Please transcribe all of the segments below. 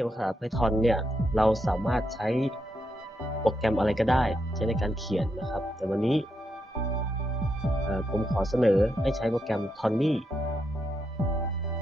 กี่ยวกับภาษา Python เนี่ยเราสามารถใช้โปรแกรมอะไรก็ได้ ใช้ในการเขียนนะครับ แต่วันนี้ผมขอเสนอให้ใช้โปรแกรม Tony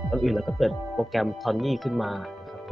ก่อนอื่นเราก็เปิดโปรแกรม Tony ขึ้นมานะครับ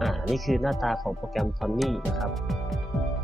อ่านี่คือหน้าตาของโปรแกรม Tony นะครับ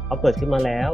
พอเปิดขึ้นมาแล้ว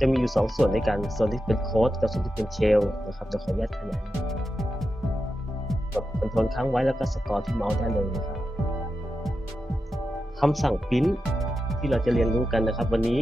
จะมีอยู่ 2 ส่วนในการส่วนที่เป็นโค้ดกับส่วนที่เป็นเชลนะครับเดี๋ยวขออนุญาตขยาย อนโทรลค้างไว้แล้วก็สกอร์ที่เมาส์ได้เลยนะครับคำสั่งพิมพ์ที่เราจะเรียนรู้กันนะครับ วันนี้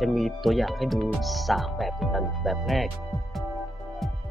จะมีตัวอย่างให้ดู 3 แบบด้วยกันแบบแรก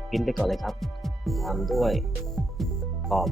พิมพ์ไปก่อนเลยครับตามด้วยขอบ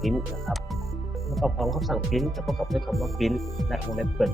พิมพ์นะครับแล้วก็พร้อมคำสั่งพิมพ์จะประกอบด้วยคำว่าพิมพ์และวงเล็บเปิด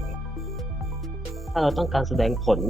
ถ้าเราต้องการแสดงผล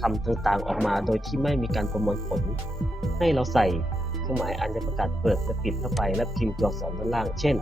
คำต่างๆออกมาโดยที่ไม่มีการประมวลผล ให้เราใส่ เครื่องหมายอัญประกาศเปิดและปิดเข้าไปและพิมพ์ตัวอักษรด้านล่าง เช่น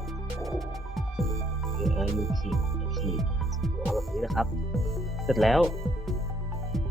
i u p p เอาแบบนี้นะครับ เสร็จแล้ว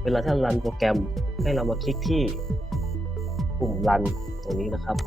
เวลาถ้านรันโปรแกรมให้เรามาคลิกที่ปุ่มรันตรงนี้นะครับ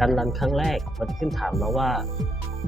การรันครั้งแรกมันจะขึ้นถามเราว่า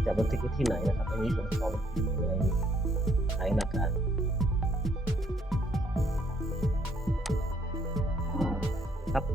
จะบันทึกไว้ที่ไหนนะครับ อันนี้ผมขอบันทึกใน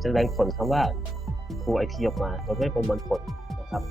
จะแสดงผลคำว่า true IT ออกมาโดยไม่ประมวลผลนะครับ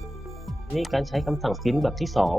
นี่การใช้คำสั่ง print แบบที่สอง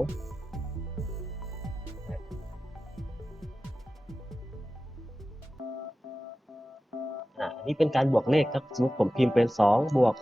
อ่านี่เป็นการบวกเลขครับสมมติผมพิมพ์เป็น 2 บวก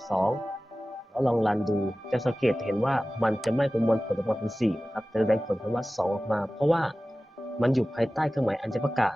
2 แล้วลองรันดูจะสังเกตเห็นว่ามันจะไม่ประมวลผลออกมาเป็น4นะครับจะแสดงผลคำว่า 2 ออกมา เพราะว่ามันอยู่ภายใต้เครื่องหมายอัญชประกาศ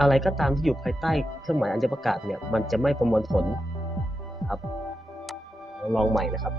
อะไรก็ตามที่อยู่ภายใต้เครื่องหมายอัญชประกาศเนี่ย มันจะไม่ประมวลผลครับลองใหม่นะครับ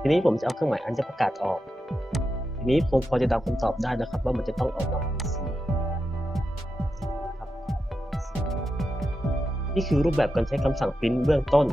ทีนี้ผมจะเอาเครื่องหมายอัญชประกาศออก ทีนี้ผมพอจะเดาคำตอบได้นะครับ ว่ามันจะต้องออกมาเป็น4ครับนี่คือรูปแบบการใช้คำสั่งพิมพ์เบื้องต้น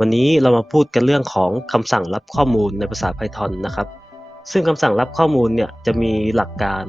วันนี้เรามาพูดกันเรื่องของคำสั่งรับข้อมูลในภาษา Python นะครับ ซึ่งคำสั่งรับข้อมูลเนี่ยจะมีหลักการ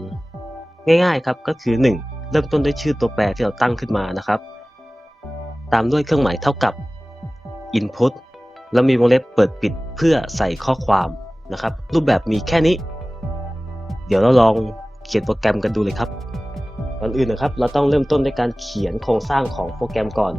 ง่าย ๆ ครับก็คือ 1. เริ่มต้นด้วยชื่อตัวแปรที่เราตั้งขึ้นมานะครับ ตามด้วยเครื่องหมายเท่ากับ input แล้วมีวงเล็บเปิดปิดเพื่อใส่ข้อความนะครับ รูปแบบมีแค่นี้ เดี๋ยวเราลองเขียนโปรแกรมกันดูเลยครับก่อนอื่นนะครับ เราต้องเริ่มต้นด้วยการเขียนโครงสร้างของโปรแกรมก่อน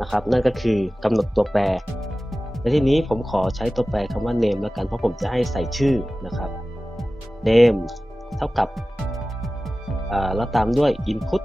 นะครับ นั่นก็คือกำหนดตัวแปร และทีนี้ผมขอใช้ตัวแปรคำว่า name แล้วกัน เพราะผมจะให้ใส่ชื่อนะครับ name เท่ากับแล้วตามด้วย input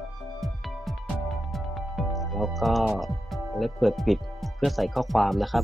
แล้วก็เล็บเปิดปิดเพื่อใส่ข้อความนะครับ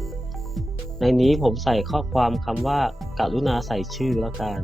ในนี้ผมใส่ข้อความคำว่ากรุณาใส่ชื่อแล้วกัน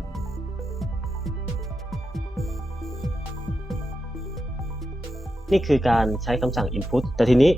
นี่คือการใช้คำสั่ง input แต่ทีนี้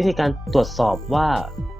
วิธีการตรวจสอบว่า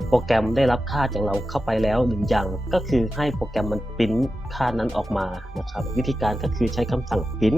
โปรแกรมได้รับค่าจากเราเข้าไปแล้วหรือยังก็คือให้โปรแกรมมันปริ้นค่านั้นออกมานะครับ วิธีการก็คือใช้คำสั่งปริ้น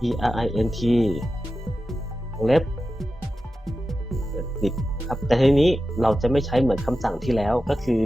p r i n t เล็บปิดครับแต่ทีนี้เราจะไม่ใช้เหมือนคำสั่งที่แล้วก็คือ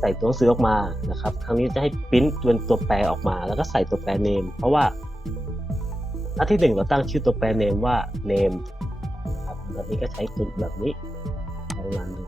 ใส่ตัวหนังสือออกมานะครับ ครั้งนี้จะให้ปริ้นตัวตัวแปรออกมา แล้วก็ใส่ตัวแปร name เพราะว่าอันที่หนึ่งเราตั้งชื่อตัวแปร name ว่า name แบบนี้ก็ใช้ตัวแบบนี้ลองรันดู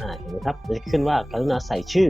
อ่าเห็นไหมครับจะขึ้นว่ากรุณาใส่ชื่อ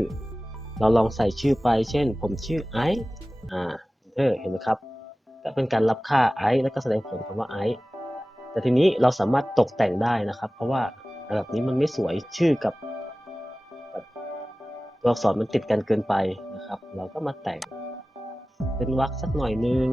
เราลองใส่ชื่อไป เช่น ผมชื่อไอซ์อ่าเออเห็นไหมครับก็เป็นการรับค่าไอซ์แล้วก็แสดงผลคำว่าไอซ์แต่ทีนี้เราสามารถตกแต่งได้นะครับ เพราะว่าแบบนี้มันไม่สวยชื่อกับกับตัวอักษรมันติดกันเกินไปนะครับ เราก็มาแต่งเป็นวรรคสักหน่อยนึง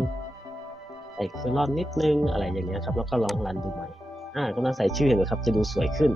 ใส่เคลอนนิดนึงอะไรอย่างเงี้ยครับ แล้วก็ลองรันดูใหม่ อ่าก็มาใส่ชื่อเห็นไหมครับ จะดูสวยขึ้น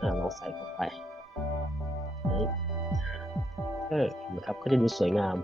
อ่าลองใส่เข้าไปเออเห็นไหมครับ ก็จะดูสวยงาม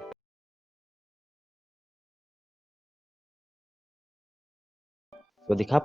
สวัสดีครับ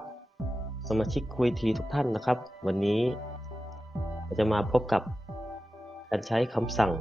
สมาชิกคุยทีทุกท่านนะครับ วันนี้เราจะมาพบกับการใช้คำสั่ง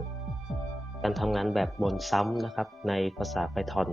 การทำงานแบบบนซ้ำนะครับ ในภาษา Python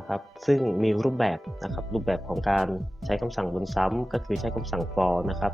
นะครับซึ่งมีรูปแบบนะครับรูปแบบของการใช้คำสั่งบนซ้ำก็คือใช้คำสั่ง for นะครับ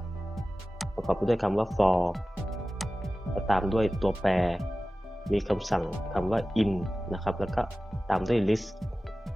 ประกอบไปด้วยคำว่า for ตามด้วยตัวแปร มีคำสั่งคำว่า in นะครับแล้วก็ตามด้วย list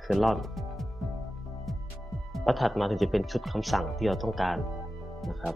colon แล้วถัดมาถึงจะเป็นชุดคำสั่งที่เราต้องการนะครับ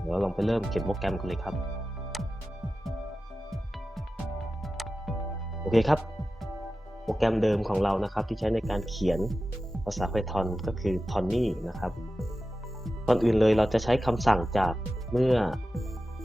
เดี๋ยวเราลองไปเริ่มเขียนโปรแกรมกันเลยครับ โอเคครับ รแกรมเดิมของเรานะครับ ที่ใช้ในการเขียนภาษา Python ก็คือ Tony นะครับก่อนอื่นเลยเราจะใช้คำสั่งจากเมื่อ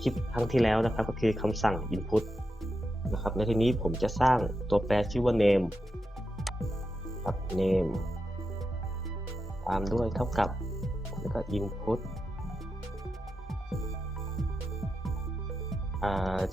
คลิปครั้งที่แล้วนะครับ ก็คือคำสั่ง input นะครับในที่นี้ผมจะสร้างตัวแปรชื่อว่า name ครับ name ตามด้วยเท่ากับแล้วก็ input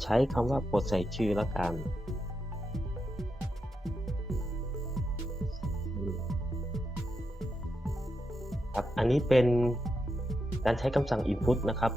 ใช้คำว่าโปรดใส่ชื่อแล้วกัน ครับอันนี้เป็นการใช้คำสั่ง input นะครับ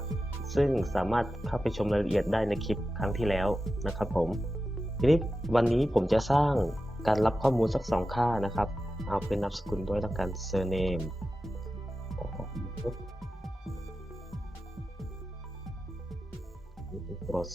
ซึ่งสามารถเข้าไปชมรายละเอียดได้ในคลิปครั้งที่แล้วนะครับผม ทีนี้วันนี้ผมจะสร้างการรับข้อมูลสักสองค่านะครับ เอาเป็นนามสกุลด้วยแล้วกัน surname นี่เนโปรส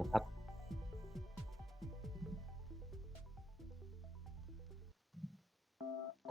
นะครับ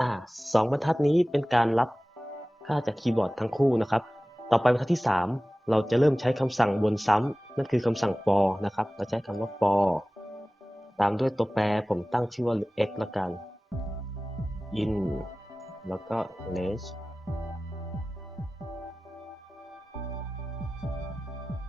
อ่าสองบรรทัดนี้เป็นการรับค่าจากคีย์บอร์ดทั้งคู่นะครับ ต่อไปบรรทัดที่ 3 เราจะเริ่มใช้คำสั่งวนซ้ำนั่นคือคำสั่ง for นะครับ เราใช้คำว่า for ตามด้วยตัวแปรผมตั้งชื่อว่า x ละกัน in แล้วก็ range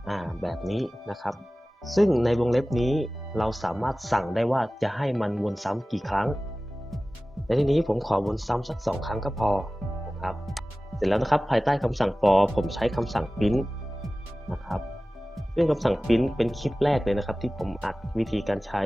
อ่าแบบนี้นะครับ ซึ่งในวงเล็บนี้เราสามารถสั่งได้ว่าจะให้มันวนซ้ำกี่ครั้ง ในที่นี้ผมขอวนซ้ำสัก 2 ครั้งก็พอนะครับ เสร็จแล้วนะครับภายใต้คำสั่ง for ผมใช้คำสั่ง print นะครับซึ่งคำสั่ง print เป็นคลิปแรกเลยนะครับ ที่ผมอัดวิธีการใช้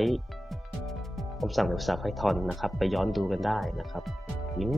คำสั่งในภาษา Python นะครับ ไปย้อนดูกันได้นะครับ print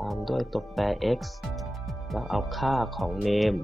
ตามด้วยตัวแปร x แล้วเอาค่าของ name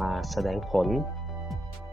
มาแสดงผล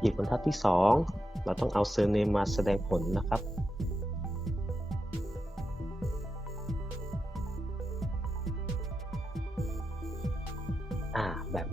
อีกบรรทัดที่ 2 เราต้องเอา surname มาแสดงผลนะครับ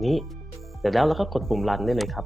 นี้ เสร็จแล้วเราก็กดปุ่มรันได้เลยครับ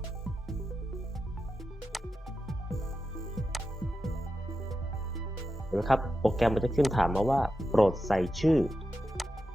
เห็นไหมครับ โปรแกรมมันจะขึ้นถามมาว่า โปรดใส่ชื่อ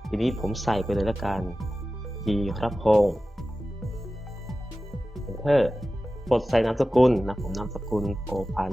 ทีนี้ผมใส่ไปเลยละกันทีครับพงศ์ Enter โปรดใส่นามสกุลนะผมนามสกุลโอพัน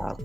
ครับ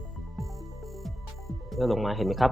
เลื่อนลงมาเห็นไหมครับ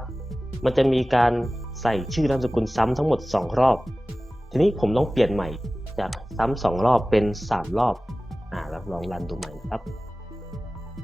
มันจะมีการใส่ชื่อนามสกุลซ้ำทั้งหมด 2 รอบ ทีนี้ผมต้องเปลี่ยนใหม่จากซ้ำสองรอบเป็น3รอบ อ่าแล้วลองรันดูใหม่นะครับ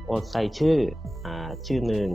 โปรดใส่ชื่อ อ่า ชื่อหนึ่ง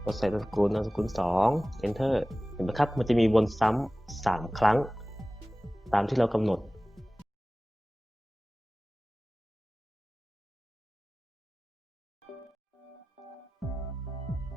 โปรดใส่นามสกุลนามสกุล2 enter เห็นไหมครับ มันจะมีวนซ้ำสามครั้ง ตามที่เรากำหนด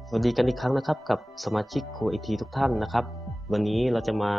สวัสดีกันอีกครั้งนะครับกับสมาชิกครูไอทีทุกท่านนะครับ วันนี้เราจะมา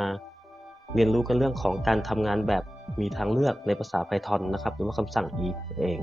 เรียนรู้กันเรื่องของการทำงานแบบมีทางเลือกในภาษา Python นะครับหรือว่าคำสั่ง if เอง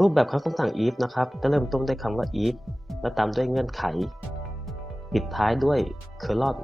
รูปแบบของคำสั่ง if นะครับจะเริ่มต้นด้วยคำว่า if แล้วตามด้วยเงื่อนไข ปิดท้ายด้วย colon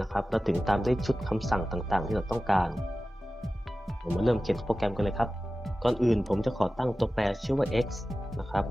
นะครับแล้วถึงตามด้วยชุดคำสั่งต่างๆ ที่เราต้องการผมมาเริ่มเขียนโปรแกรมกันเลยครับ ก่อนอื่นผมจะขอตั้งตัวแปรชื่อว่า x นะครับ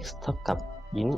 x เท่ากับ int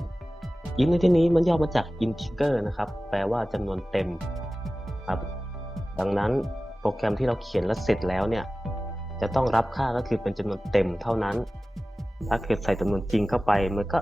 int ในที่นี้มันย่อมาจาก integer นะครับ แปลว่าจำนวนเต็มครับ ดังนั้นโปรแกรมที่เราเขียนแล้วเสร็จแล้วเนี่ยจะต้องรับค่าก็คือเป็นจำนวนเต็มเท่านั้น ถ้าเกิดใส่จำนวนจริงเข้าไปมันก็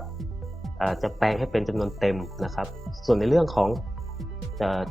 จะแปลงให้เป็นจำนวนเต็มนะครับ ส่วนในเรื่องของ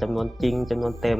จำนวนจริงจำนวนเต็ม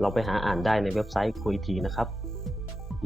เราไปหาอ่านได้ในเว็บไซต์คุยทีนะครับ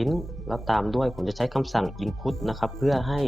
int แล้วตามด้วยผมจะใช้คำสั่ง input นะครับ เพื่อให้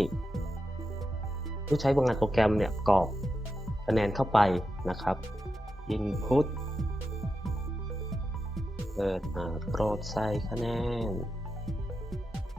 ผู้ใช้งานโปรแกรมเนี่ยกรอกคะแนนเข้าไปนะครับ input เปิดอ่าโปรดใส่คะแนน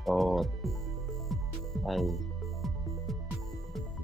โปรดใส่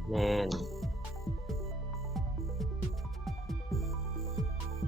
คะแนน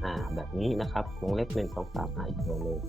อ่าแบบนี้นะครับวงเล็บหนึ่งสองสามอ่าอีกวงหนึ่ง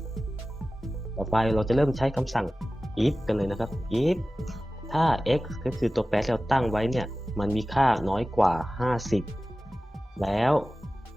ต่อไปเราจะเริ่มใช้คำสั่ง if กันเลยนะครับ if ถ้า x ก็คือตัวแปรที่เราตั้งไว้เนี่ย มันมีค่าน้อยกว่า 50 แล้ว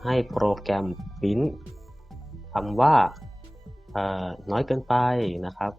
ให้โปรแกรม print คำว่า น้อยเกินไปนะครับ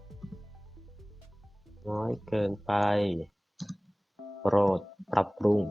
น้อยเกินไป โปรดปรับปรุง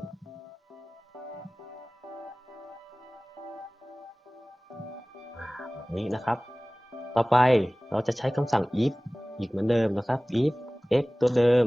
แบบนี้นะครับ ต่อไปเราจะใช้คำสั่ง if อีกเหมือนเดิมนะครับ if x ตัวเดิม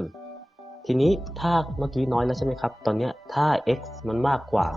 ทีนี้ถ้าเมื่อกี้น้อยแล้วใช่ไหมครับ ตอนนี้ถ้า x มันมากกว่า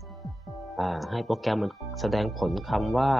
50อ่าให้โปรแกรมมันแสดงผลคำว่า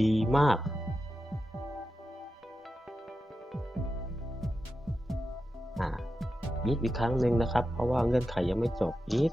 ดีมาก อ่า if อีกครั้งหนึ่งนะครับ เพราะว่าเงื่อนไขยังไม่จบ if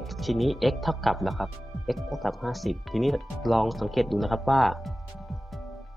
x ทีนี้ x เท่ากับนะครับ x เท่ากับ 50 ทีนี้ลองสังเกตดูนะครับว่า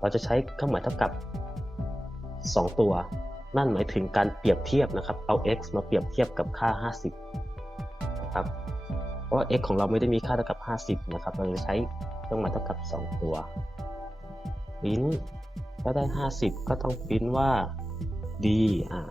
เราจะใช้เครื่องหมายเท่ากับ 2 ตัว นั่นหมายถึงการเปรียบเทียบนะครับ เอา x มาเปรียบเทียบกับค่า 50 นะครับ เพราะว่า x ของเราไม่ได้มีค่าเท่ากับ 50 นะครับ เราจะใช้ รื่องหมายเท่ากับ 2 ตัวปริ้นถ้าได้ 50 ก็ต้องปริ้นว่า d อ่า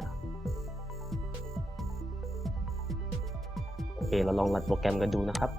โอเค เราลองรันโปรแกรมกันดูนะครับ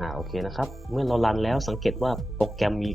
อ่า โอเคนะครับ เมื่อเรารันแล้วสังเกตว่าโปรแกรมมี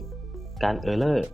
การเออร์เลอร์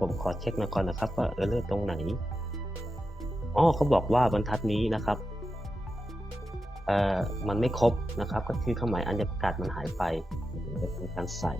ผมขอเช็คมาก่อนนะครับว่าเออร์เลอร์ตรงไหน อ๋อเขาบอกว่าบรรทัดนี้นะครับ เอ่อ มันไม่ครบนะครับ ก็คือเครื่องหมายอัญญประกาศมันหายไปเป็นการใส่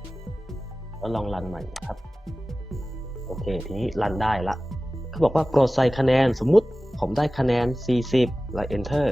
แล้วลองรันใหม่นะครับ โอเค ทีนี้รันได้ละเขาบอกว่าโปรดใส่คะแนนสมมุติผมได้คะแนน 40 แล้ว enter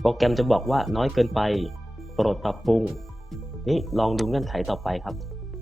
โปรแกรมจะบอกว่าน้อยเกินไป โปรดปรับปรุง นี่ลองดูเงื่อนไขต่อไปครับ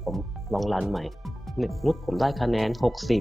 ผมลองรันใหม่นี่สมมุติผมได้คะแนน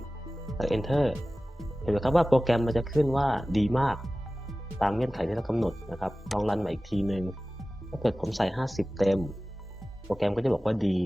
60 แล้ว enter เห็นไหมครับว่าโปรแกรมมันจะขึ้นว่าดีมากตามเงื่อนไขที่เรากำหนดนะครับ ลองรันใหม่อีกทีหนึ่งถ้าเกิดผมใส่ 50 เต็ม โปรแกรมก็จะบอกว่าดี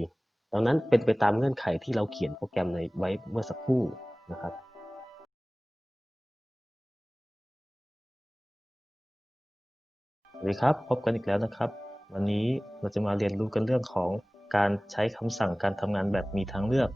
ดังนั้นเป็นไปตามเงื่อนไขที่เราเขียนโปรแกรมในไว้เมื่อสักครู่นะครับสวัสดีครับ พบกันอีกแล้วนะครับ วันนี้เราจะมาเรียนรู้กันเรื่องของการใช้คำสั่งการทำงานแบบมีทางเลือก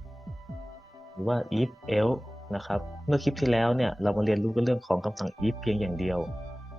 หรือว่า if else นะครับ เมื่อคลิปที่แล้วเนี่ยเรามาเรียนรู้กันเรื่องของคำสั่ง if เพียงอย่าง dio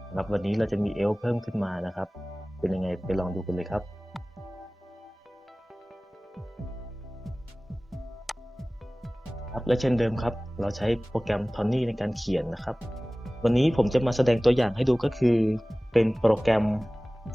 นะครับวันนี้เราจะมี else เพิ่มขึ้นมานะครับ เป็นยังไงไปลองดูกันเลยครับ และเช่นเดิมครับ เราใช้โปรแกรม Tony ในการเขียนนะครับ วันนี้ผมจะมาแสดงตัวอย่างให้ดูก็คือ เป็นโปรแกรม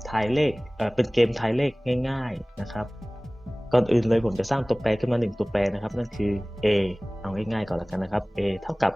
ทายเลขเเป็นเกมทายเลขง่าย ๆนะครับ ก่อนอื่นเลยผมจะสร้างตัวแปรขึ้นมาหนึ่งตัวแปรนะครับ นั่นคือ a เอาง่ายๆก่อนแล้วกันนะครับ a เท่ากับ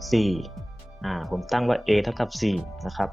4 อ่า ผมตั้งว่า a เท่ากับ 4 นะครับ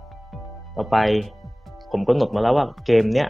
ต่อไปผมก็กำหนดมาแล้วว่าเกมเนี้ย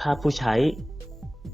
ถ้าผู้ใช้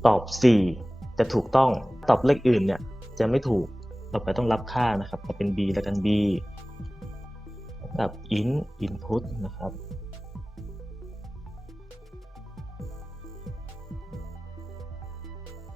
ตอบ 4 จะถูกต้องตอบเลขอื่นเนี่ย จะไม่ถูกต่อไปต้องรับค่านะครับก็เป็น b แล้วกัน b กับ int input นะครับ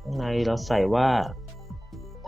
ข้างในเราใส่ว่า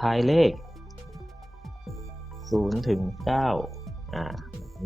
ทายเลข 0 ถึง 9 อ่า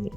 นี้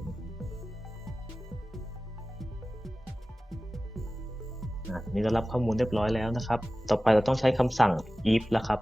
อะนี่เรารับข้อมูลเรียบร้อยแล้วนะครับ ต่อไปเราต้องใช้คำสั่ง if แล้วครับ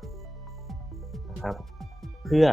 ครับ เพื่อ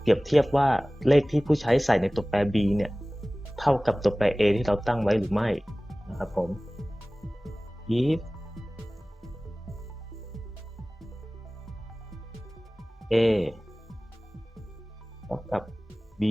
เปรียบเทียบว่าเลขที่ผู้ใช้ใส่ในตัวแปร b เนี่ยเท่ากับตัวแปร a ที่เราตั้งไว้หรือไม่นะครับผม if a เท่ากับ b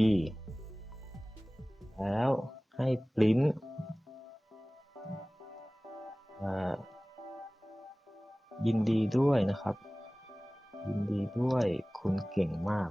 แล้วให้ print ยินดีด้วยนะครับ ยินดีด้วยคุณเก่งมาก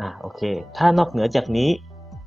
อะโอเค ถ้านอกเหนือจากนี้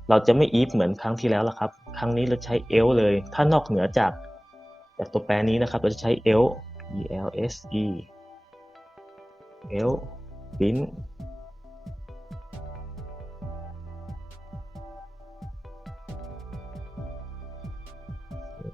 เราจะไม่ if เหมือนครั้งที่แล้วละครับ ครั้งนี้เราใช้ else เลย ถ้านอกเหนือจากจากตัวแปรนี้นะครับ เราจะใช้ else e l s e else print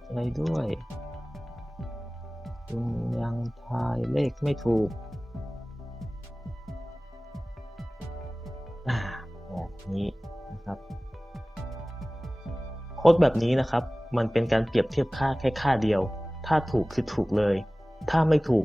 อะไรด้วย คุณยังทายเลขไม่ถูก อ่าแบบนี้นะครับ โค้ดแบบนี้นะครับ มันเป็นการเปรียบเทียบค่าแค่ค่าเดียว ถ้าถูกคือถูกเลย ถ้าไม่ถูก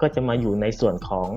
ก็จะมาอยู่ในส่วนของ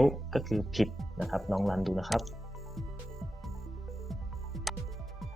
L ก็คือผิดนะครับลองรันดูนะครับ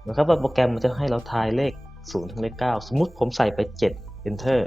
นะครับว่าโปรแกรมมันจะให้เราทายเลข0ถึงเลข9 สมมุติผมใส่ไป 7 enter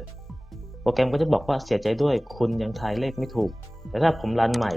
รแกรมก็จะบอกว่าเสียใจด้วยคุณยังทายเลขไม่ถูก แต่ถ้าผมรันใหม่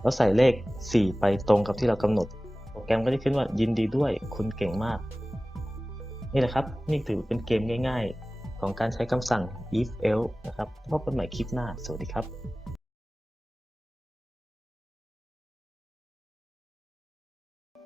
แล้วใส่เลข 4 ไปตรงกับที่เรากำหนด โปรแกรมก็จะขึ้นว่ายินดีด้วยคุณเก่งมาก นี่แหละครับ นี่ถือเป็นเกมง่าย ๆ ของการใช้คำสั่ง if else นะครับพบกันใหม่คลิปหน้า สวัสดีครับ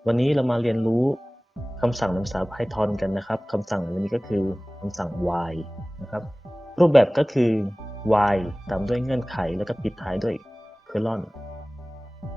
วันนี้เรามาเรียนรู้คำสั่งภาษา Python กันนะครับคำสั่งวันนี้ก็คือคำสั่ง while นะครับ รูปแบบก็คือ why ตามด้วยเงื่อนไขแล้วก็ปิดท้ายด้วย colon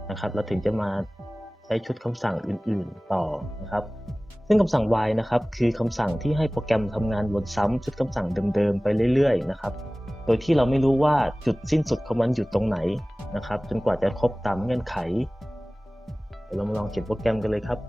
นะครับเราถึงจะมาใช้ชุดคำสั่งอื่น ๆ ต่อนะครับ ซึ่งคำสั่ง why นะครับ คือคำสั่งที่ให้โปรแกรมทำงานวนซ้ำชุดคำสั่งเดิม ๆ ไปเรื่อย ๆ นะครับ โดยที่เราไม่รู้ว่าจุดสิ้นสุดของมันอยู่ตรงไหนนะครับ จนกว่าจะครบตามเงื่อนไข เดี๋ยวเรามาลองเขียนโปรแกรมกันเลยครับ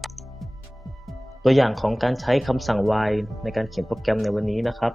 ตัวอย่างของการใช้คำสั่ง why ในการเขียนโปรแกรมในวันนี้นะครับ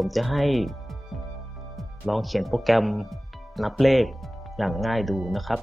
ผมจะให้ลองเขียนโปรแกรมนับเลขอย่างง่ายดูนะครับ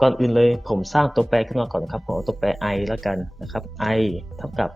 ก่อนอื่นเลยผมสร้างตัวแปรขึ้นมาก่อนครับผมเอาตัวแปร i แล้วกันนะครับ i เท่ากับ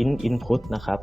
int input นะครับ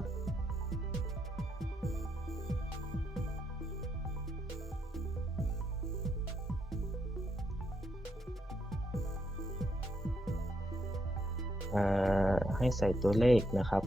ให้ใส่ตัวเลขนะครับ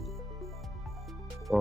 โปร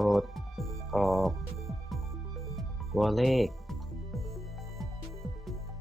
ดกรอก ตัวเลข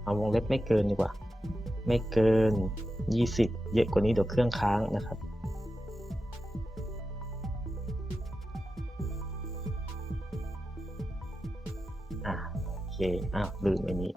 เอาวงเล็บไม่เกินดีกว่า ไม่เกิน 20 เยอะกว่านี้เดี๋ยวเครื่องค้างนะครับอ่าโอเคอ้าวลืมอันนี้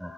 อ่า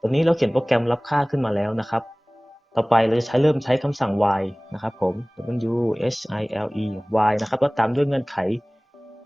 ตอนนี้เราเขียนโปรแกรมรับค่าขึ้นมาแล้วนะครับ ต่อไปเราจะใช้เริ่มใช้คำสั่ง while นะครับผม w h i l e while นะครับแล้วตามด้วยเงื่อนไข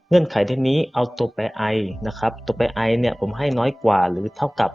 เงื่อนไขที่นี้เอาตัวแปร i นะครับ ตัวแปร i เนี่ยผมให้น้อยกว่าหรือเท่ากับ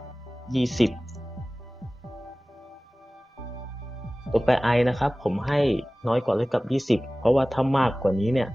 20 ตัวแปร i นะครับ ผมให้น้อยกว่าหรือเท่ากับ 20 เพราะว่าถ้ามากกว่านี้เนี่ย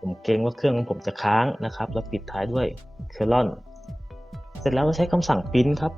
ผมเกรงว่าเครื่องของผมจะค้างนะครับ แล้วปิดท้ายด้วย colon เสร็จแล้วเราใช้คำสั่ง print ครับ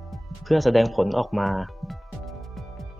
เพื่อแสดงผลออกมา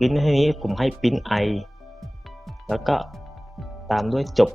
พิมพ์ให้นี้ผมให้พิมพ์ i แล้วก็ตามด้วยจบ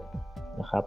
นะครับ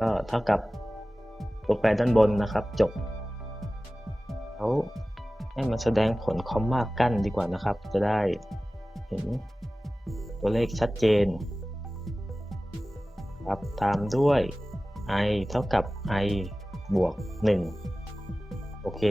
ก็เท่ากับตัวแปรด้านบนนะครับจบแล้วให้มันแสดงผลคอมมากั้นดีกว่านะครับ จะได้เห็นตัวเลขชัดเจนครับตามด้วย i เท่ากับ i บวก 1 โอเค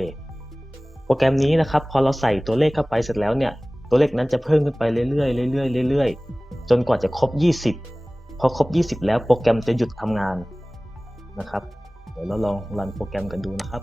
โปรแกรมนี้นะครับ พอเราใส่ตัวเลขเข้าไปเสร็จแล้วเนี่ย ตัวเลขนั้นจะเพิ่มขึ้นไปเรื่อยๆเรื่อยๆเรื่อยๆ จนกว่าจะครบ 20 พอครบ 20 แล้วโปรแกรมจะหยุดทำงานนะครับ เดี๋ยวเราลองรันโปรแกรมกันดูนะครับ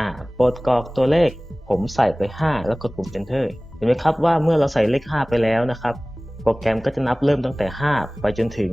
อ่าโปรดกรอกตัวเลขผมใส่ไป 5 แล้วกดปุ่ม enter เห็นไหมครับว่าเมื่อเราใส่เลข 5 ไปแล้วนะครับ โปรแกรมก็จะนับเริ่มตั้งแต่ 5 ไปจนถึง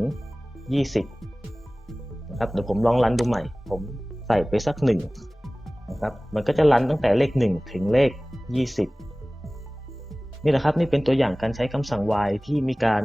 20 ครับเดี๋ยวผมลองรันดูใหม่ ผมใส่ไปสัก1นะครับ มันก็จะรันตั้งแต่เลข 1 ถึงเลข 20 นี่แหละครับนี่เป็นตัวอย่างการใช้คำสั่ง while ที่มีการ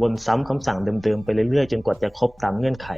วนซ้ำคำสั่งเดิมๆ ไปเรื่อยๆ จนกว่าจะครบตามเงื่อนไข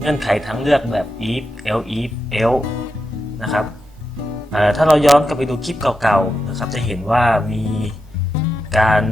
เงื่อนไขทั้งเลือกแบบ if else if else นะครับถ้าเราย้อนกลับไปดูคลิปเก่าๆนะครับ จะเห็นว่ามีการ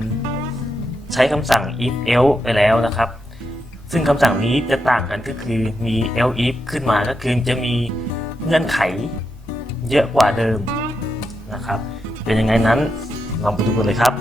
ใช้คำสั่ง if else ไปแล้วนะครับ ซึ่งคำสั่งนี้จะต่างกันก็คือมี else if ขึ้นมาก็คือจะมีเงื่อนไขเยอะกว่าเดิมนะครับ เป็นยังไงนั้นลองไปดูกันเลยครับ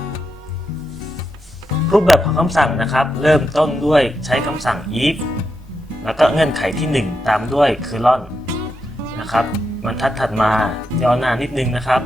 รูปแบบของคำสั่งนะครับ เริ่มต้นด้วยใช้คำสั่ง if แล้วก็เงื่อนไขที่ 1 ตามด้วย colon นะครับบรรทัดถัดมาย่อหน้านิดนึงนะครับ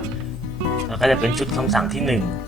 แล้วก็จะเป็นชุดคำสั่งที่ 1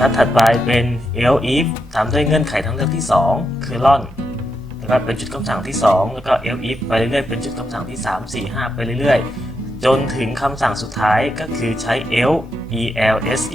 บรรทัดถัดไปเป็น else if ตามด้วยเงื่อนไขทั้งเลือกที่2 colon แล้วก็เป็นชุดคำสั่งที่ 2 แล้วก็ else if ไปเรื่อยๆ เป็นชุดคำสั่งที่ 3 4 5 ไปเรื่อยๆ จนถึงคำสั่งสุดท้ายก็คือใช้ else else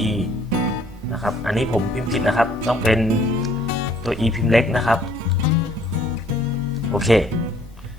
นะครับ อันนี้ผมพิมพ์ผิดนะครับ ต้องเป็นตัว e พิมพ์เล็กนะครับ โอเค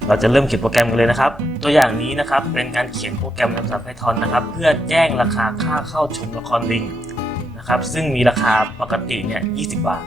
เราจะเริ่มเขียนโปรแกรมกันเลยนะครับ ตัวอย่างนี้นะครับเป็นการเขียนโปรแกรมในภาษา Python นะครับ เพื่อแจ้งราคาค่าเข้าชมละครลิง นะครับซึ่งมีราคาปกติเนี่ย20 บาท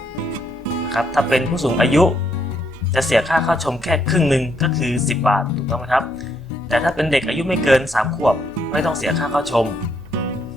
นะครับถ้าเป็นผู้สูงอายุจะเสียค่าเข้าชมแค่ครึ่งหนึ่งก็คือ 10 บาทถูกต้องไหมครับ แต่ถ้าเป็นเด็กอายุไม่เกิน 3 ขวบ ไม่ต้องเสียค่าเข้าชม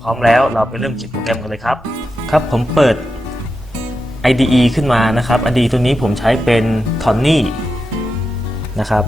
พร้อมแล้วเราไปเริ่มเขียนโปรแกรมกันเลยครับ ครับผมเปิด IDE ขึ้นมานะครับ IDE ตัวนี้ผมใช้เป็น Tony นะครับ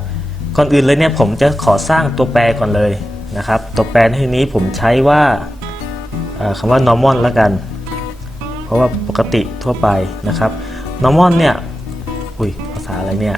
ก่อนอื่นเลยเนี่ยผมจะขอสร้างตัวแปรก่อนเลยนะครับ ตัวแปรในที่นี้ผมใช้ว่าคำว่า normal แล้วกัน เพราะว่าปกติทั่วไปนะครับ normal เนี่ยอุ้ยภาษาอะไรเนี่ย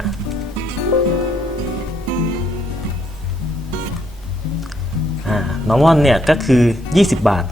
อ่า normal เนี่ยก็คือ 20 บาท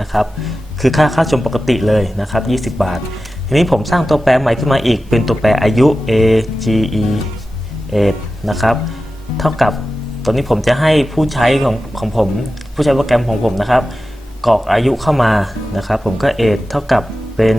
นะครับคือค่าค่าชมปกติเลยนะครับ 20 บาท ทีนี้ผมสร้างตัวแปรใหม่ขึ้นมาอีก เป็นตัวแปรอายุ a g e 8นะครับ เท่ากับตัวนี้ผมจะให้ผู้ใช้ของของผม ผู้ใช้โปรแกรมของผมนะครับ กรอกอายุเข้ามานะครับ ผมก็ age เท่ากับเป็น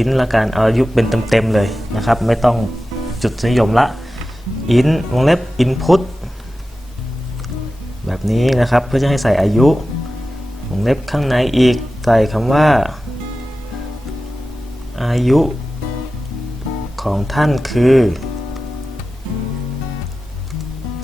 int ละกันเอาอายุเป็นเต็มๆเลยนะครับ ไม่ต้องจุดนิยมละ int วงเล็บ input แบบนี้นะครับเพื่อจะให้ใส่อายุวงเล็บข้างในอีกใส่คำว่า อายุของท่านคือ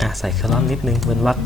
อะใส่คลอนนิดนึงเป็นวรรค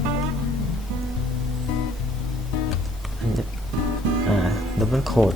บเบิลโคด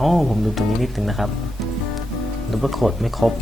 อ๋อผมดูตรงนี้นิดนึงนะครับดับเบิลโคดไม่ครบ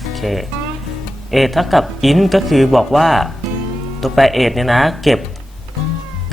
โอเคเอเท่ากับ int ก็คือบอกว่าตัวแปรเอเนี่ยนะ เก็บ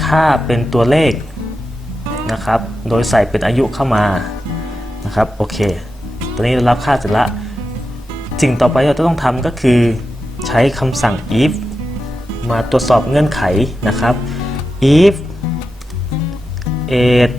ค่าเป็นตัวเลขนะครับ โดยใส่เป็นอายุเข้ามานะครับโอเคตอนนี้เรารับค่าเสร็จละสิ่งต่อไปที่เราจะต้องทำก็คือใช้คำสั่ง if มาตรวจสอบเงื่อนไขนะครับ if age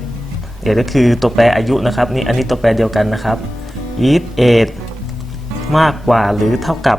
age ก็คือตัวแปรอายุนะครับนี่อันนี้ตัวแปรเดียวกันนะครับ if age มากกว่าหรือเท่ากับ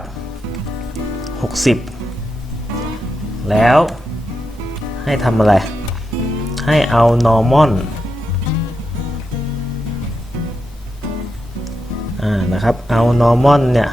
60 แล้วให้ทำอะไร ให้เอา normal อ่านะครับเอา normal เนี่ย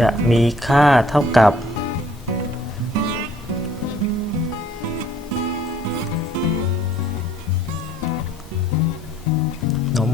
จะมีค่าเท่ากับ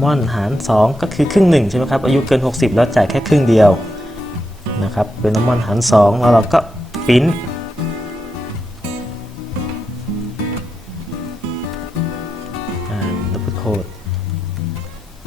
normal หาร 2 ก็คือครึ่งหนึ่งใช่ไหมครับ อายุเกิน 60 แล้วจ่ายแค่ครึ่งเดียวนะครับเป็น normal หาร 2 แล้วเราก็ปิ้นอ่า double code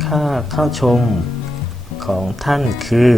ค่าเข้าชมของท่านคือ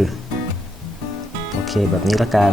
โอเคแบบนี้ละกัน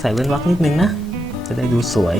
ใส่เว้นวรรคนิดนึงนะ จะได้ดูสวย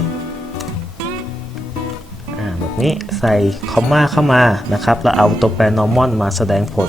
นี้ใส่คอมมาเข้ามานะครับแล้วเอาตัวแปร normal มาแสดงผล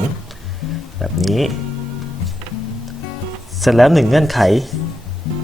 แบบนี้ เสร็จแล้วหนึ่งเงื่อนไข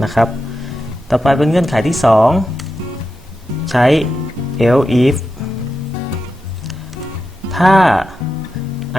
นะครับ ต่อไปเป็นเงื่อนไขที่ 2 ใช้ else if ถ้า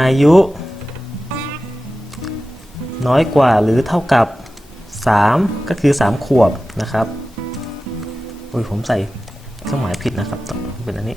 อายุน้อยกว่าหรือเท่ากับ 3 ก็คือ 3 ขวบนะครับอุ้ยผมใส่เครื่องหมายผิดนะครับ เป็นอันนี้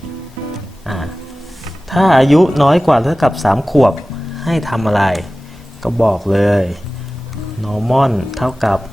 ถ้าอายุน้อยกว่าเท่ากับ 3 ขวบให้ทำอะไร ก็บอกเลย normal เท่ากับ 0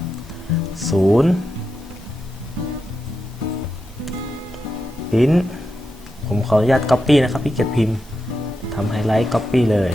print ผมขออนุญาต copy นะครับพี่เกียรติพิมพ์ทำไฮไลท์ copy เลย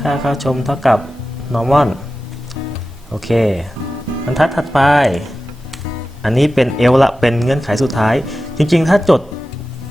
ค่าเข้าชมเท่ากับ normal โอเคบรรทัดถัดไป อันนี้เป็น L ละเป็นเงื่อนไขสุดท้าย จริงๆ ถ้าจด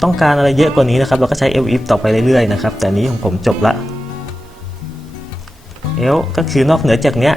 ต้องการอะไรเยอะกว่านี้นะครับ เราก็ใช้ L if ต่อไปเรื่อยๆนะครับ แต่นี้ของผมจบละ L ก็คือนอกเหนือจากเนี้ย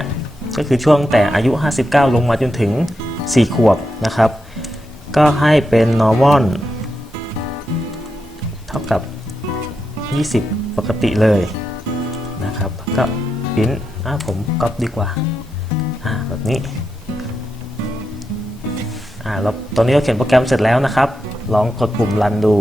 ก็คือช่วงแต่อายุ 59 ลงมาจนถึง 4 ขวบนะครับ ก็ให้เป็น normal เท่ากับ 20 ปกติเลยนะครับ ก็พิมพ์อะผมก๊อปดีกว่าอ่าแบบนี้ อ่าเราตอนนี้เราเขียนโปรแกรมเสร็จแล้วนะครับ ลองกดปุ่มรันดู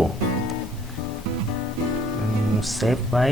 เซฟไว้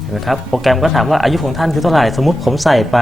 เห็นไหมครับโปรแกรมก็ถามว่าอายุของท่านคือเท่าไหร่ สมมุติผมใส่ไป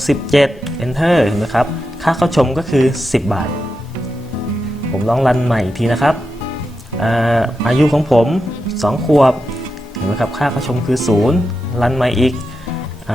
67 enter เห็นไหมครับ ค่าเข้าชมก็คือ 10 บาท ผมลองรันใหม่อีกทีนะครับอาอายุของผม 2 ขวบ เห็นไหมครับ ค่าเข้าชมคือ 0 รันใหม่อีกอ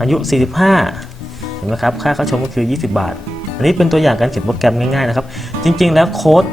อายุ 45 เห็นไหมครับ ค่าเข้าชมก็คือ 20 บาท อันนี้เป็นตัวอย่างการเขียนโปรแกรมง่ายๆนะครับ จริง ๆ แล้วโค้ด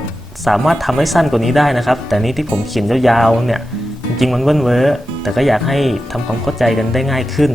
สามารถทำให้สั้นกว่านี้ได้นะครับ แต่นี้ที่ผมเขียนยาวๆเนี่ย จริงๆ มันเว้นเว้อแต่ก็อยากให้ทำความเข้าใจกันได้ง่ายขึ้น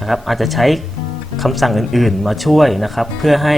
นะครับ อาจจะใช้คำสั่งอื่นๆ มาช่วยนะครับ เพื่อให้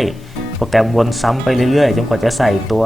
โปรแกรมวนซ้ำไปเรื่อยๆ จนกว่าจะใส่ตัว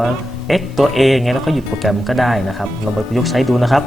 x ตัว a ไงแล้วก็หยุดโปรแกรมก็ได้นะครับลองไปประยุกต์ใช้ดูนะครับ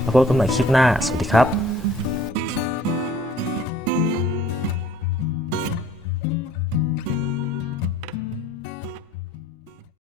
แล้วพบกันใหม่คลิปหน้า สวัสดีครับ